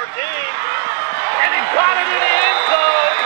14. And he got it in the end zone.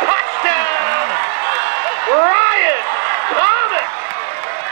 Touchdown! Ryan Thomas!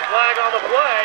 Flag on the play.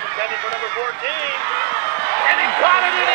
Intended for number 14. And he got it in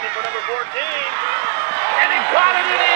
intended for number 14. And he got it in.